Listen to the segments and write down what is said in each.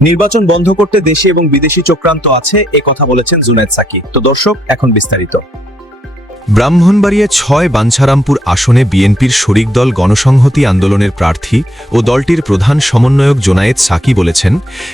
নির্বাচন বন্ধ করতে দেশি এবং বিদেশি চক্রান্ত আছে, এ কথা বলেছেন জুনায়েদ সাকি। তো দর্শক, এখন বিস্তারিত। ব্রাহ্মণবাড়িয়া ছয় বাঞ্ছারামপুর আসনে বিএনপির শরিক দল গণসংহতি আন্দোলনের প্রার্থী ও দলটির প্রধান সমন্বয়ক জোনায়েদ সাকি বলেছেন,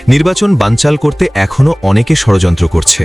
নির্বাচন বানচাল করতে এখনও অনেকে ষড়যন্ত্র করছে।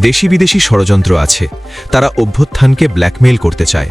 দেশি বিদেশি ষড়যন্ত্র আছে। তারা অভ্যুত্থানকে ব্ল্যাকমেইল করতে চায়।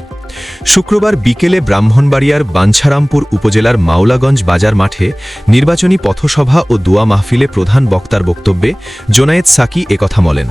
শুক্রবার বিকেলে ব্রাহ্মণবাড়িয়ার বাঞ্ছারামপুর উপজেলার মাওলাগঞ্জ বাজার মাঠে নির্বাচনী পথসভা ও দোয়া মাহফিলে প্রধান বক্তার বক্তব্যে জোনায়েদ সাকি একথা বলেন।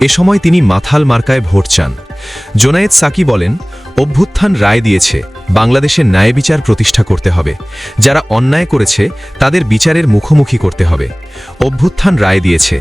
এ সময় তিনি মাথাল মার্কায় ভোট চান। জোনায়েদ সাকি বলেন, অভ্যুত্থান রায় দিয়েছে বাংলাদেশে ন্যায় বিচার প্রতিষ্ঠা করতে হবে। যারা অন্যায় করেছে, তাদের বিচারের মুখোমুখি করতে হবে। অভ্যুত্থান রায় দিয়েছে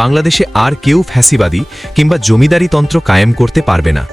বাংলাদেশে আর কেউ ফ্যাসিবাদী কিংবা জমিদারিতন্ত্র কায়েম করতে পারবে না।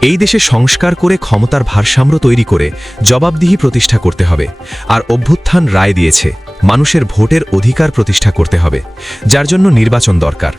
এই দেশে সংস্কার করে ক্ষমতার ভারসাম্য তৈরি করে জবাবদিহি প্রতিষ্ঠা করতে হবে, আর অভ্যুত্থান রায় দিয়েছে, মানুষের ভোটের অধিকার প্রতিষ্ঠা করতে হবে, যার জন্য নির্বাচন দরকার।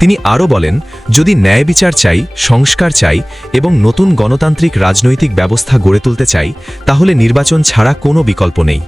তিনি আরও বলেন, যদি ন্যায় বিচার চাই, সংস্কার চাই এবং নতুন গণতান্ত্রিক রাজনৈতিক ব্যবস্থা গড়ে তুলতে চাই, তাহলে নির্বাচন ছাড়া কোনো বিকল্প নেই।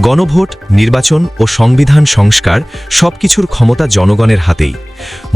গণভোট, নির্বাচন ও সংবিধান সংস্কার সবকিছুর ক্ষমতা জনগণের হাতেই।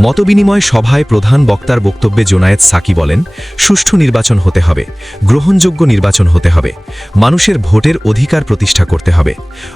মতবিনিময় সভায় প্রধান বক্তার বক্তব্যে জোনায়েদ সাকি বলেন, সুষ্ঠু নির্বাচন হতে হবে, গ্রহণযোগ্য নির্বাচন হতে হবে, মানুষের ভোটের অধিকার প্রতিষ্ঠা করতে হবে।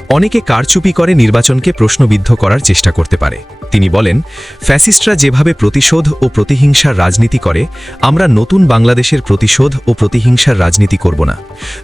অনেকে কারচুপি করে নির্বাচনকে প্রশ্নবিদ্ধ করার চেষ্টা করতে পারে। তিনি বলেন, ফ্যাসিস্টরা যেভাবে প্রতিশোধ ও প্রতিহিংসার রাজনীতি করে, আমরা নতুন বাংলাদেশের প্রতিশোধ ও প্রতিহিংসার রাজনীতি করব না।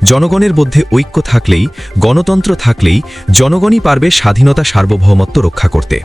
জনগণের মধ্যে ঐক্য থাকলেই গণতন্ত্র থাকলেই জনগণই পারবে স্বাধীনতা সার্বভৌমত্ব রক্ষা করতে।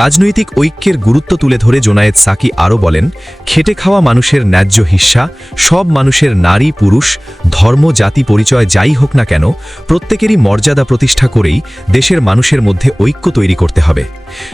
রাজনৈতিক ঐক্যের গুরুত্ব তুলে ধরে জোনায়েদ সাকি আরও বলেন, খেটে খাওয়া মানুষের ন্যায্য হিস্সা সব মানুষের নারী, পুরুষ, ধর্ম, জাতি পরিচয় যাই হোক না কেন, প্রত্যেকেরই মর্যাদা প্রতিষ্ঠা করেই দেশের মানুষের মধ্যে ঐক্য তৈরি করতে হবে।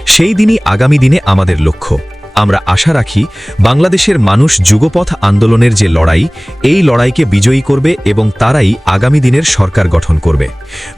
সেই দিনই আগামী দিনে আমাদের লক্ষ্য। আমরা আশা রাখি বাংলাদেশের মানুষ যুগপথ আন্দোলনের যে লড়াই, এই লড়াইকে বিজয়ী করবে এবং তারাই আগামী দিনের সরকার গঠন করবে।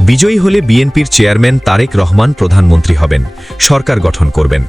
বিজয়ী হলে বিএনপির চেয়ারম্যান তারেক রহমান প্রধানমন্ত্রী হবেন, সরকার গঠন করবেন।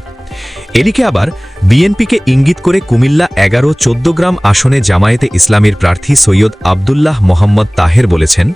এদিকে আবার বিএনপিকে ইঙ্গিত করে কুমিল্লা এগারো চোদ্দ গ্রাম আসনে জামায়াতে ইসলামীর প্রার্থী সৈয়দ আবদুল্লাহ মোহাম্মদ তাহের বলেছেন,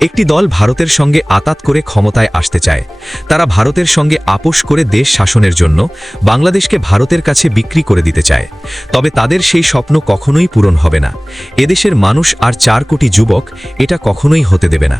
একটি দল ভারতের সঙ্গে আতাত করে ক্ষমতায় আসতে চায়। তারা ভারতের সঙ্গে আপোষ করে দেশ শাসনের জন্য বাংলাদেশকে ভারতের কাছে বিক্রি করে দিতে চায়। তবে তাদের সেই স্বপ্ন কখনোই পূরণ হবে না। এদেশের মানুষ আর চার কোটি যুবক এটা কখনোই হতে দেবে না।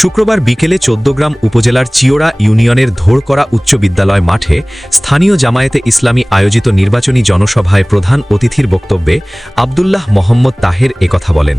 শুক্রবার বিকেলে চোদ্দগ্রাম উপজেলার চিওড়া ইউনিয়নের ধোড়করা উচ্চ বিদ্যালয় মাঠে স্থানীয় জামায়াতে ইসলামী আয়োজিত নির্বাচনী জনসভায় প্রধান অতিথির বক্তব্যে আবদুল্লাহ মোহাম্মদ তাহের একথা বলেন।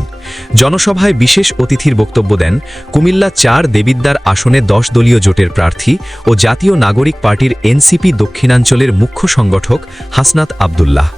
জনসভায় বিশেষ অতিথির বক্তব্য দেন কুমিল্লা চার দেবিদ্দার আসনে দশ দলীয় জোটের প্রার্থী ও জাতীয় নাগরিক পার্টির এনসিপি দক্ষিণাঞ্চলের মুখ্য সংগঠক হাসনাত আবদুল্লাহ।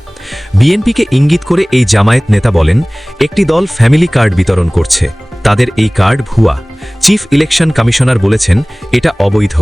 বিএনপিকে ইঙ্গিত করে এই জামায়াত নেতা বলেন, একটি দল ফ্যামিলি কার্ড বিতরণ করছে। তাদের এই কার্ড ভুয়া। চিফ ইলেকশন কমিশনার বলেছেন, এটা অবৈধ।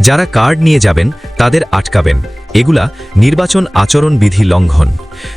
যারা কার্ড নিয়ে যাবেন, তাদের আটকাবেন। এগুলা নির্বাচন আচরণ বিধি লঙ্ঘন।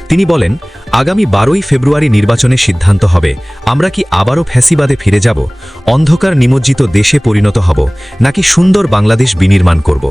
তিনি বলেন, আগামী বারোই ফেব্রুয়ারি নির্বাচনের সিদ্ধান্ত হবে, আমরা কি আবারও ফ্যাসিবাদে ফিরে যাব, অন্ধকার নিমজ্জিত দেশে পরিণত হব, নাকি সুন্দর বাংলাদেশ বিনির্মাণ করব?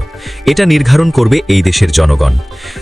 এটা নির্ধারণ করবে এই দেশের জনগণ।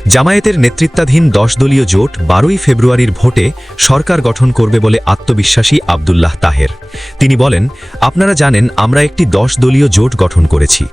জামায়াতের নেতৃত্বাধীন দশ দলীয় জোট বারোই ফেব্রুয়ারির ভোটে সরকার গঠন করবে বলে আত্মবিশ্বাসী আবদুল্লাহ তাহের। তিনি বলেন, আপনারা জানেন, আমরা একটি দশ দলীয় জোট গঠন করেছি।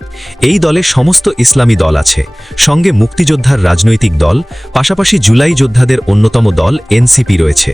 এই দলে সমস্ত ইসলামী দল আছে। সঙ্গে মুক্তিযোদ্ধার রাজনৈতিক দল, পাশাপাশি জুলাই যোদ্ধাদের অন্যতম দল, এনসিপি রয়েছে।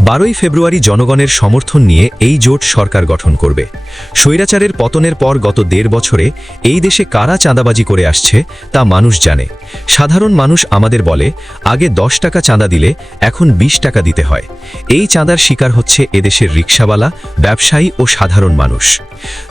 বারোই ফেব্রুয়ারি জনগণের সমর্থন নিয়ে এই জোট সরকার গঠন করবে। স্বৈরাচারের পতনের পর গত দেড় বছরে এই দেশে কারা চাঁদাবাজি করে আসছে, তা মানুষ জানে। সাধারণ মানুষ আমাদের বলে, আগে দশ টাকা চাঁদা দিলে, এখন ২০ টাকা দিতে হয়। এই চাঁদার শিকার হচ্ছে এদেশের রিকশাওয়ালা ব্যবসায়ী ও সাধারণ মানুষ।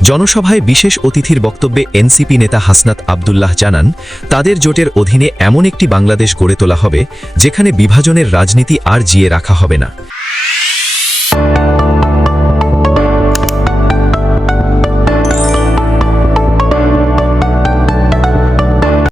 জনসভায় বিশেষ অতিথির বক্তব্যে এনসিপি নেতা হাসনাত আবদুল্লাহ জানান, তাদের জোটের অধীনে এমন একটি বাংলাদেশ গড়ে তোলা হবে, যেখানে বিভাজনের রাজনীতি আর জিয়ে রাখা হবে না।